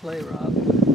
play, Rob.